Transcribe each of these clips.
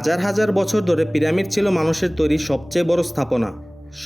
হাজার হাজার বছর ধরে পিরামিড ছিল মানুষের তৈরি সবচেয়ে বড় স্থাপনা।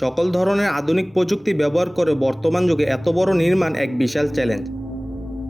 সকল ধরনের আধুনিক প্রযুক্তি ব্যবহার করে বর্তমান যুগে এত বড় নির্মাণ এক বিশাল চ্যালেঞ্জ।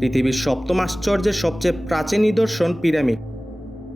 পৃথিবীর সপ্তম আশ্চর্যের সবচেয়ে প্রাচীন নিদর্শন পিরামিড।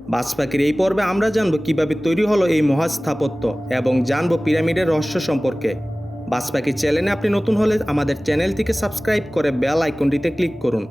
বাজপাখির এই পর্বে আমরা জানব কীভাবে তৈরি হলো এই মহা স্থাপত্য এবং জানব পিরামিডের রহস্য সম্পর্কে। বাজপাখি চ্যানেলে আপনি নতুন হলে আমাদের চ্যানেলটিকে সাবস্ক্রাইব করে বেল আইকনটিতে ক্লিক করুন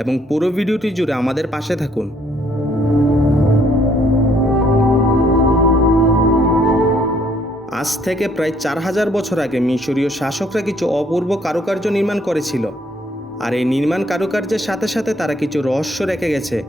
এবং পুরো ভিডিওটি জুড়ে আমাদের পাশে থাকুন। আজ থেকে প্রায় চার হাজার বছর আগে মিশরীয় শাসকরা কিছু অপূর্ব কারুকার্য নির্মাণ করেছিল। আর এই নির্মাণ কারুকার্যের সাথে সাথে তারা কিছু রহস্য রেখে গেছে।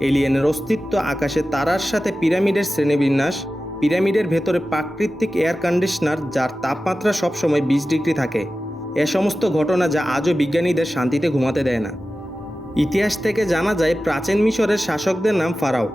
এলিয়েনের অস্তিত্ব আকাশে তারার সাথে পিরামিডের শ্রেণীবিন্যাস, পিরামিডের ভেতরে প্রাকৃতিক এয়ার কন্ডিশনার, যার তাপমাত্রা সবসময় বিশ ডিগ্রি থাকে। এ সমস্ত ঘটনা যা আজও বিজ্ঞানীদের শান্তিতে ঘুমাতে দেয় না। ইতিহাস থেকে জানা যায়, প্রাচীন মিশরের শাসকদের নাম ফারাও।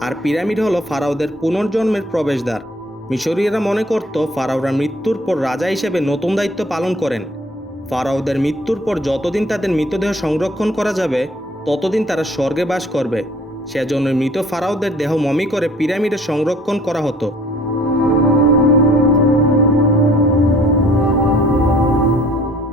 আর পিরামিড হলো ফারাওদের পুনর্জন্মের প্রবেশদ্বার। মিশরীয়রা মনে করত ফারাওরা মৃত্যুর পর রাজা হিসেবে নতুন দায়িত্ব পালন করেন। ফারাওদের মৃত্যুর পর যতদিন তাদের মৃতদেহ সংরক্ষণ করা যাবে, ততদিন তারা স্বর্গে বাস করবে। সেজন্য মৃত ফারাওদের দেহ মমি করে পিরামিডে সংরক্ষণ করা হতো।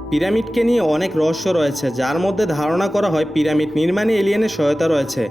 পিরামিডকে নিয়ে অনেক রহস্য রয়েছে, যার মধ্যে ধারণা করা হয় পিরামিড নির্মাণে এলিয়েনের সহায়তা রয়েছে।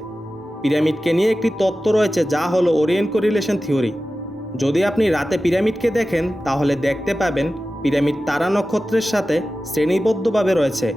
পিরামিডকে নিয়ে একটি তত্ত্ব রয়েছে, যা হলো ওরিয়েন্ট কোরিলেশন থিওরি। যদি আপনি রাতে পিরামিডকে দেখেন, তাহলে দেখতে পাবেন পিরামিড তারা নক্ষত্রের সাথে শ্রেণীবদ্ধভাবে রয়েছে।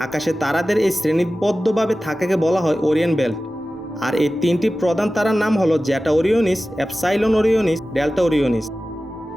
আকাশে তারাদের এই শ্রেণীবদ্ধভাবে থাকাকে বলা হয় ওরিয়েন বেল্ট। আর এই তিনটি প্রধান তারার নাম হলো জ্যাটা ওরিওনিস, অ্যাপসাইলন ওরিওনিস, ডেল্টা ওরিওনিস।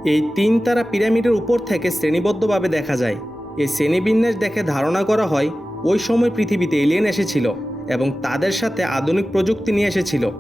এই তিন তারা পিরামিডের উপর থেকে শ্রেণীবদ্ধভাবে দেখা যায়। এই শ্রেণীবিন্যাস দেখে ধারণা করা হয়, ওই সময় পৃথিবীতে এলিয়েন এসেছিল এবং তাদের সাথে আধুনিক প্রযুক্তি নিয়ে এসেছিল।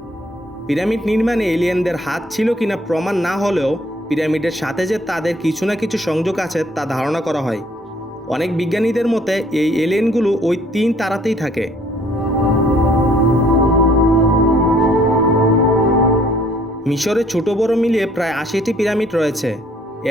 পিরামিড নির্মাণে এলিয়েনদের হাত ছিল কিনা প্রমাণ না হলেও পিরামিডের সাথে যে তাদের কিছু না কিছু সংযোগ আছে তা ধারণা করা হয়। অনেক বিজ্ঞানীদের মতে এই এলিয়েনগুলো ওই তিন তারাতেই থাকে। মিশরে ছোট বড় মিলিয়ে প্রায় আশিটি পিরামিড রয়েছে।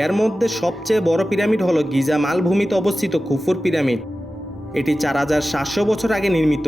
এর মধ্যে সবচেয়ে বড় পিরামিড হলো গিজা মালভূমিতে অবস্থিত খুফুর পিরামিড। এটি চার হাজার সাতশো বছর আগে নির্মিত।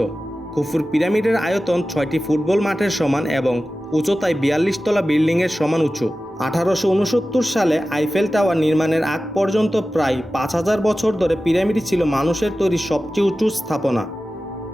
খুফুর পিরামিডের আয়তন ছয়টি ফুটবল মাঠের সমান এবং উচ্চতায় বিয়াল্লিশ তলা বিল্ডিংয়ের সমান উঁচু আঠারোশো উনসত্তর সালে আইফেল টাওয়ার নির্মাণের আগ পর্যন্ত প্রায় পাঁচ হাজার বছর ধরে পিরামিডই ছিল মানুষের তৈরি সবচেয়ে উঁচু স্থাপনা।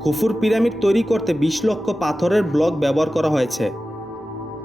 খুফুর পিরামিড তৈরি করতে বিশ লক্ষ পাথরের ব্লক ব্যবহার করা হয়েছে।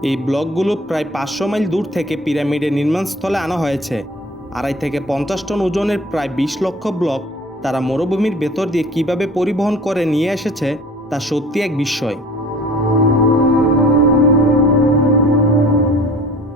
এই ব্লকগুলো প্রায় পাঁচশো মাইল দূর থেকে পিরামিডের নির্মাণস্থলে আনা হয়েছে। আড়াই থেকে পঞ্চাশ টন ওজনের প্রায় বিশ লক্ষ ব্লক তারা মরুভূমির ভেতর দিয়ে কীভাবে পরিবহন করে নিয়ে এসেছে তা সত্যি এক বিস্ময়।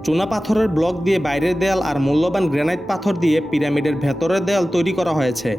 চুনা পাথরের ব্লক দিয়ে বাইরের দেয়াল আর মূল্যবান গ্রানাইট পাথর দিয়ে পিরামিডের ভেতরের দেয়াল তৈরি করা হয়েছে।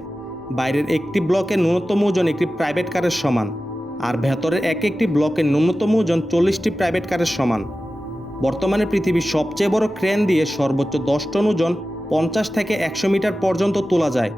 বাইরের একটি ব্লকের ন্যূনতম ওজন একটি প্রাইভেট কারের সমান, আর ভেতরের এক একটি ব্লকের ন্যূনতম ওজন চল্লিশটি প্রাইভেট কারের সমান। বর্তমানে পৃথিবীর সবচেয়ে বড় ক্রেন দিয়ে সর্বোচ্চ দশ টন ওজন পঞ্চাশ থেকে একশো মিটার পর্যন্ত তোলা যায়,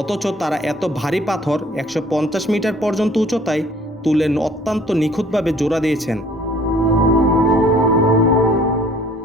অথচ তারা এত ভারী পাথর একশো পঞ্চাশ মিটার পর্যন্ত উচ্চতায় তুলে অত্যন্ত নিখুঁতভাবে জোড়া দিয়েছেন।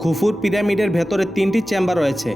খুফুর পিরামিডের ভেতরে তিনটি চেম্বার রয়েছে।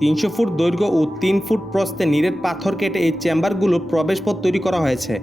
তিনশো ফুট দৈর্ঘ্য ও তিন ফুট প্রস্থে নিরেট পাথর কেটে এই চেম্বারগুলো প্রবেশপথ তৈরি করা হয়েছে।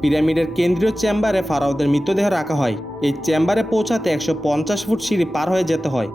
পিরামিডের কেন্দ্রীয় চেম্বারে ফারাওদের মৃতদেহ রাখা হয়। এই চেম্বারে পৌঁছাতে একশো পঞ্চাশ ফুট সিঁড়ি পার হয়ে যেতে হয়।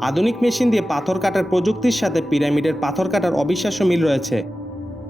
আধুনিক মেশিন দিয়ে পাথর কাটার প্রযুক্তির সাথে পিরামিডের পাথর কাটার অবিশ্বাস্য মিল রয়েছে।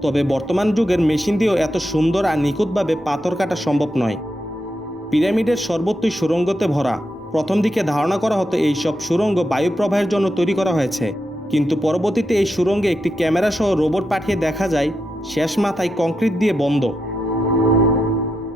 তবে বর্তমান যুগের মেশিন দিয়েও এত সুন্দর আর নিখুঁতভাবে পাথর কাটা সম্ভব নয়। পিরামিডের সর্বত্রই সুরঙ্গতে ভরা। প্রথম দিকে ধারণা করা হতো এই সব সুরঙ্গ বায়ু প্রবাহের জন্য তৈরি করা হয়েছে। কিন্তু পরবর্তীতে এই সুরঙ্গে একটি ক্যামেরা সহ রোবট পাঠিয়ে দেখা যায়, শেষ মাথায় কংক্রিট দিয়ে বন্ধ।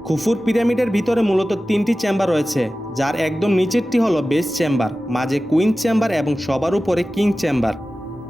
খুফুর পিরামিডের ভিতরে মূলত তিনটি চেম্বার রয়েছে, যার একদম নিচেরটি হলো বেস চেম্বার, মাঝে কুইন চেম্বার এবং সবার উপরে কিং চেম্বার।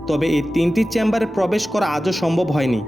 তবে এই তিনটি চেম্বারে প্রবেশ করা আজও সম্ভব হয়নি।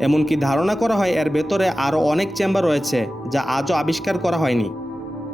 এমনকি ধারণা করা হয় এর ভেতরে আরও অনেক চেম্বার রয়েছে, যা আজও আবিষ্কার করা হয়নি।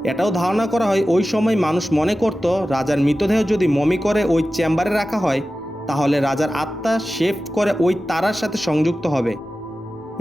এটাও ধারণা করা হয় ওই সময় মানুষ মনে করত রাজার মৃতদেহ যদি মমি করে ওই চেম্বারে রাখা হয়, তাহলে রাজার আত্মা শেফট করে ওই তারার সাথে সংযুক্ত হবে।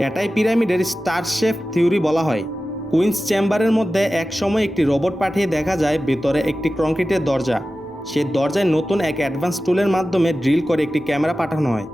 এটাই পিরামিডের স্টার শেফ থিওরি বলা হয়। কুইন্স চেম্বারের মধ্যে এক সময় একটি রোবট পাঠিয়ে দেখা যায়, ভেতরে একটি কংক্রিটের দরজা। সে দরজায় নতুন এক অ্যাডভান্স টুলের মাধ্যমে ড্রিল করে একটি ক্যামেরা পাঠানো হয়।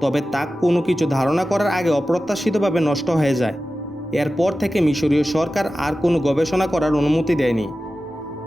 তবে তা কোনো কিছু ধারণা করার আগে অপ্রত্যাশিতভাবে নষ্ট হয়ে যায়। এরপর থেকে মিশরীয় সরকার আর কোনো গবেষণা করার অনুমতি দেয়নি।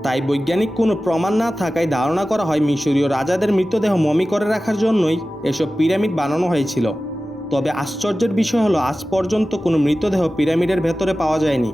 তাই বৈজ্ঞানিক কোনো প্রমাণ না থাকায় ধারণা করা হয় মিশরীয় রাজাদের মৃতদেহ মমি করে রাখার জন্যই এসব পিরামিড বানানো হয়েছিল। তবে আশ্চর্যের বিষয় হলো, আজ পর্যন্ত কোনো মৃতদেহ পিরামিডের ভেতরে পাওয়া যায়নি।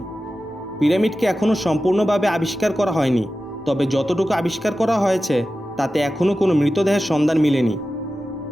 পিরামিডকে এখনও সম্পূর্ণভাবে আবিষ্কার করা হয়নি, তবে যতটুকু আবিষ্কার করা হয়েছে, তাতে এখনও কোনো মৃতদেহের সন্ধান মিলেনি।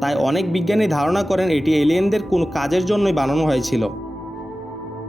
তাই অনেক বিজ্ঞানী ধারণা করেন, এটি এলিয়েনদের কোনো কাজের জন্যই বানানো হয়েছিল।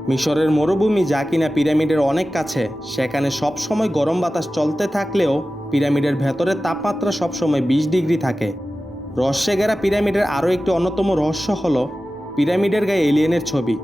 মিশরের মরুভূমি যা কিনা পিরামিডের অনেক কাছে, সেখানে সব সময় গরম বাতাস চলতে থাকলেও পিরামিডের ভেতরের তাপমাত্রা সবসময় বিশ ডিগ্রি থাকে। রহস্যে ঘেরা পিরামিডের আরও একটি অন্যতম রহস্য হল পিরামিডের গায়ে এলিয়েনের ছবি।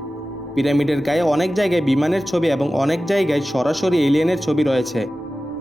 পিরামিডের গায়ে অনেক জায়গায় বিমানের ছবি এবং অনেক জায়গায় সরাসরি এলিয়েনের ছবি রয়েছে,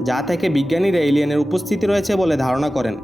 যা থেকে বিজ্ঞানীরা এলিয়েনের উপস্থিতি রয়েছে বলে ধারণা করেন।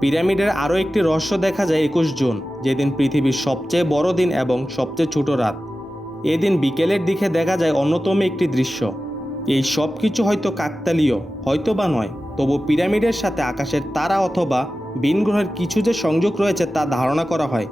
পিরামিডের আরও একটি রহস্য দেখা যায় একুশ জুন, যেদিন পৃথিবীর সবচেয়ে বড় দিন এবং সবচেয়ে ছোট রাত। এদিন বিকেলের দিকে দেখা যায় অন্যতম একটি দৃশ্য। এই সব কিছু হয়তো কাকতালীয় হয়তো বা নয়, তবু পিরামিডের সাথে আকাশের তারা অথবা বিন গ্রহের কিছু যে সংযোগ রয়েছে তা ধারণা করা হয়।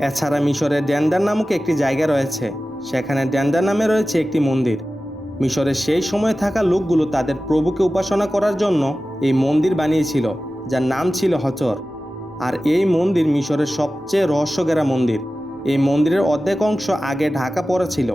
এছাড়া মিশরের ড্যান্ডার নামক একটি জায়গা রয়েছে, সেখানে ড্যান্ডার নামে রয়েছে একটি মন্দির। মিশরের সেই সময়ে থাকা লোকগুলো তাদের প্রভুকে উপাসনা করার জন্য এই মন্দির বানিয়েছিল, যার নাম ছিল হচর। আর এই মন্দির মিশরের সবচেয়ে রহস্যগেরা মন্দির। এই মন্দিরের অর্ধেক অংশ আগে ঢাকা পড়া ছিল,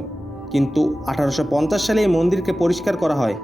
কিন্তু আঠারোশো পঞ্চাশ সালে এই মন্দিরকে পরিষ্কার করা হয়।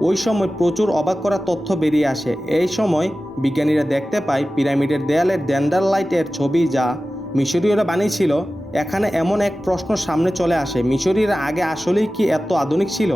ওই সময় প্রচুর অবাক করা তথ্য বেরিয়ে আসে। এই সময় বিজ্ঞানীরা দেখতে পায়, পিরামিডের দেয়ালের ড্যান্ডার লাইটের ছবি যা মিশরীয়রা বানিয়েছিল, এখানে এমন এক প্রশ্ন সামনে চলে আসে, মিশরীয়রা আগে আসলেই কি এত আধুনিক ছিল?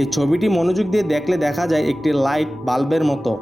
এই ছবিটি মনোযোগ দিয়ে দেখলে দেখা যায় একটি লাইট বাল্বের মতো।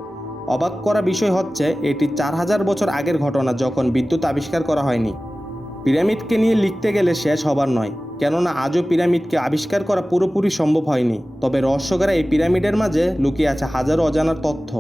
অবাক করা বিষয় হচ্ছে, এটি চার হাজার বছর আগের ঘটনা যখন বিদ্যুৎ আবিষ্কার করা হয়নি। পিরামিডকে নিয়ে লিখতে গেলে শেষ হবার নয়। কেননা আজও পিরামিডকে আবিষ্কার করা পুরোপুরি সম্ভব হয়নি। তবে রহস্যকারা এই পিরামিডের মাঝে লুকিয়ে আছে হাজারো অজানার তথ্য।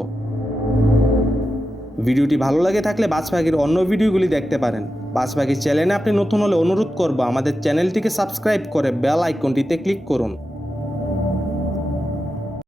ভিডিওটি ভালো লাগে থাকলে বাজ পাখির অন্য ভিডিওগুলি দেখতে পারেন। বাজ পাখির চ্যানেলে আপনি নতুন হলে অনুরোধ করব আমাদের চ্যানেলটিকে সাবস্ক্রাইব করে বেল আইকনটিতে ক্লিক করুন।